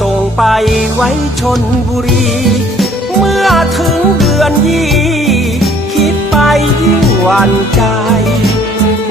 ส่งไปไว้ชนบุรี เมื่อถึงเดือนยี่ คิดไปยิ่งหวั่นใจ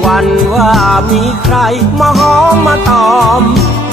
วันว่ามีใครมาหอมมาตอม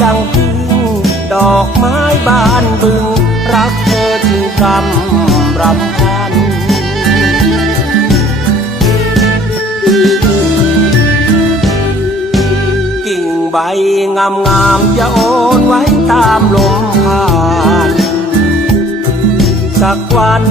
ดังพึ่งดอกไม้บานบึง รักเธอถึงกำรำพันกิ่งใบงามงามๆจะโอนไว้ตามลม สักวัน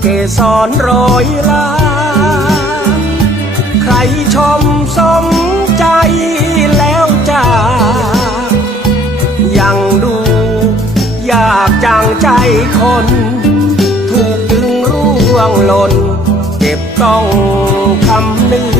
เกสรโรยลา ใครชมสมใจแล้วจ้ายังดูอยากจังใจคน ถูกดึงร่วงหล่นเจ็บต้องคำนึง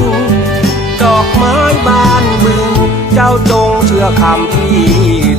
ดอกไม้บานบึง เจ้าจงเชื่อคำพี่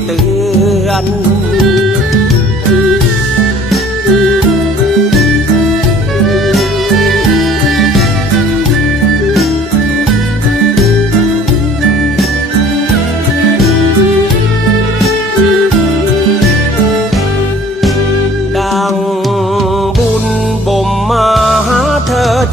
เตือน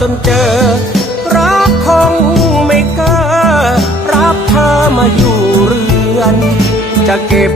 จนเจอ รักคงไม่เก้อรับเธอมาอยู่เรือน จะเก็บ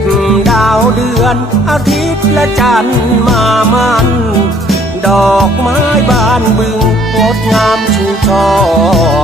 ดาวเดือน อาทิตย์และจันทร์มามัน ดอกไม้บานบึงงดงามชูช่อ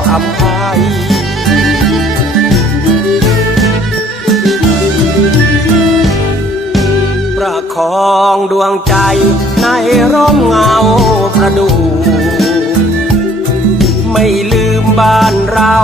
อำไพประคองดวงใจในร่มเงาประดู ไม่ลืมบ้านเรา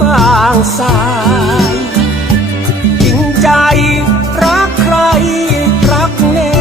บางสายจริงใจรักใครรักแน่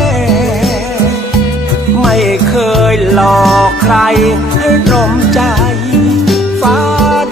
ไม่เคยหลอกใครให้ตรมใจ ฟ้า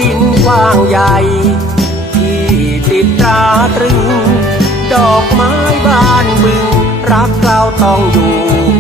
ดินกว้างใหญ่ ที่ติดตราตรึง ดอกไม้บ้านบึง รักเราต้องอยู่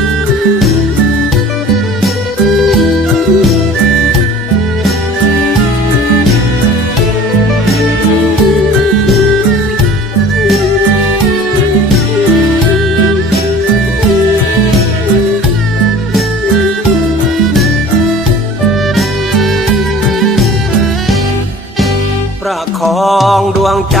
ประคองดวงใจ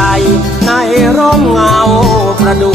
ในร่มเงาประดู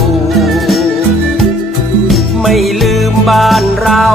ไม่ลืมบ้านเรา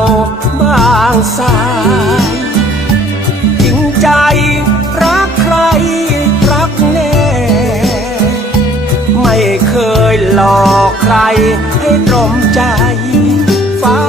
บางสายจริงใจรักใครรักแน่ ไม่เคยหลอกใครให้ตรมใจ ฟ้า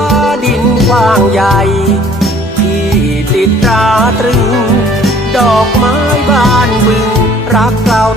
ดินกว้างใหญ่ ที่ติดตราตรึงดอกไม้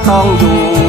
ต้องอยู่